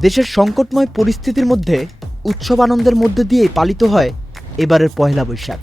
দেশের সংকটময় পরিস্থিতির মধ্যে উৎসব আনন্দের মধ্যে দিয়েই পালিত হয় এবারের পয়লা বৈশাখ।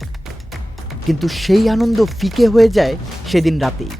কিন্তু সেই আনন্দ ফিকে হয়ে যায় সেদিন রাতেই।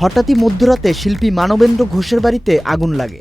হঠাৎই মধ্যরাতে শিল্পী মানবেন্দ্র ঘোষের বাড়িতে আগুন লাগে।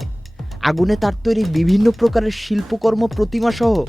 আগুনে তার তৈরি বিভিন্ন প্রকারের শিল্পকর্ম প্রতিমা সহ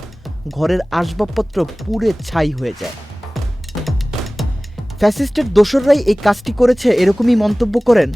ঘরের আসবাবপত্র পুড়ে ছাই হয়ে যায়। ফ্যাসিস্টের দোসররাই এই কাজটি করেছে এরকমই মন্তব্য করেন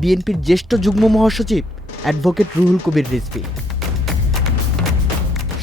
বিএনপির জ্যেষ্ঠ যুগ্ম মহাসচিব অ্যাডভোকেট রুহুল কবির রিজভী।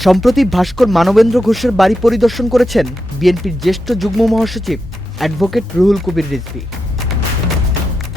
সম্প্রতি ভাস্কর মানবেন্দ্র ঘোষের বাড়ি পরিদর্শন করেছেন বিএনপির জ্যেষ্ঠ যুগ্ম মহাসচিব অ্যাডভোকেট রুহুল কবির রিজভী।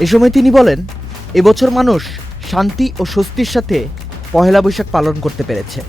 এ সময় তিনি বলেন, এবছর মানুষ শান্তি ও স্বস্তির সাথে পহেলা বৈশাখ পালন করতে পেরেছে।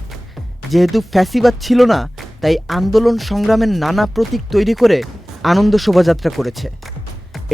যেহেতু ফ্যাসিবাদ ছিল না, তাই আন্দোলন সংগ্রামের নানা প্রতীক তৈরি করে আনন্দ শোভাযাত্রা করেছে।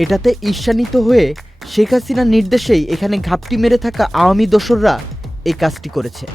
এটাতে ঈর্ষান্বিত হয়ে শেখ হাসিনার নির্দেশেই এখানে ঘাপটি মেরে থাকা আওয়ামী দোসররা এই কাজটি করেছে।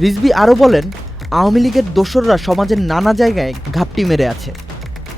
রিজবি আরও বলেন, আওয়ামী লীগের দোসররা সমাজের নানা জায়গায় ঘাপটি মেরে আছে।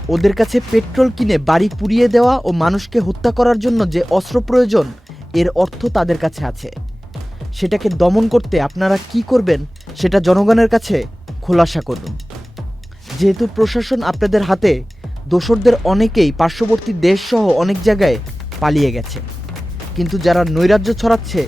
ওদের কাছে পেট্রোল কিনে বাড়ি পুড়িয়ে দেওয়া ও মানুষকে হত্যা করার জন্য যে অস্ত্র প্রয়োজন, এর অর্থ তাদের কাছে আছে। সেটাকে দমন করতে আপনারা কি করবেন, সেটা জনগণের কাছে খোলাসা করুন। যেহেতু প্রশাসন আপনাদের হাতে, দোসরদের অনেকেই পার্শ্ববর্তী দেশসহ অনেক জায়গায় পালিয়ে গেছে। কিন্তু যারা নৈরাজ্য ছড়াচ্ছে,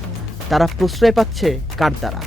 তারা প্রশ্রয় পাচ্ছে কার দ্বারা?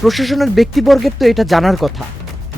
প্রশাসনের ব্যক্তিবর্গের তো এটা জানার কথা।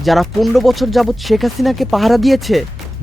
যারা পনেরো বছর যাবৎ শেখ হাসিনাকে পাহারা দিয়েছে,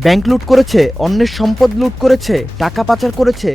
ব্যাংক লুট করেছে, অন্যের সম্পদ লুট করেছে, টাকা পাচার করেছে,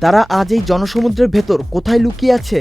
তারা আজ এই জনসমুদ্রের ভেতর কোথায় লুকিয়ে আছে?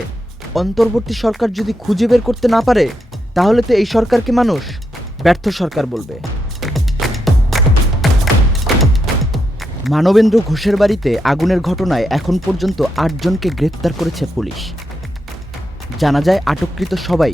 অন্তর্বর্তী সরকার যদি খুঁজে বের করতে না পারে, তাহলে তো এই সরকারকে মানুষ ব্যর্থ সরকার বলবে। মানবেন্দ্র ঘোষের বাড়িতে আগুনের ঘটনায় এখন পর্যন্ত আটজনকে গ্রেপ্তার করেছে পুলিশ। জানা যায়, আটককৃত সবাই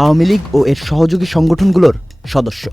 আওয়ামী লীগ ও এর সহযোগী সংগঠনগুলোর সদস্য।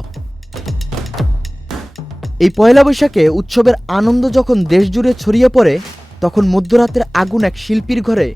এই পয়লা বৈশাখে উৎসবের আনন্দ যখন দেশজুড়ে ছড়িয়ে পড়ে, তখন মধ্যরাতের আগুন এক শিল্পীর ঘরে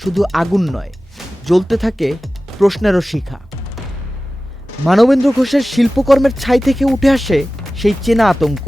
শুধু আগুন নয়, জ্বলতে থাকে প্রশ্নেরও শিখা। মানবেন্দ্র ঘোষের শিল্পকর্মের ছাই থেকে উঠে আসে সেই চেনা আতঙ্ক,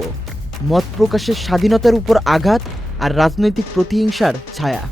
মত প্রকাশের স্বাধীনতার উপর আঘাত আর রাজনৈতিক প্রতিহিংসার ছায়া।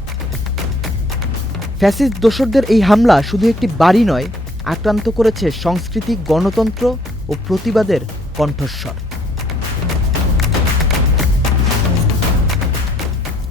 ফ্যাসিস্ট দোসরদের এই হামলা শুধু একটি বাড়ি নয়, আক্রান্ত করেছে সংস্কৃতি গণতন্ত্র ও প্রতিবাদের কণ্ঠস্বর।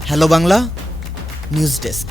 Hello Bangla, news desk.